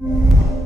you.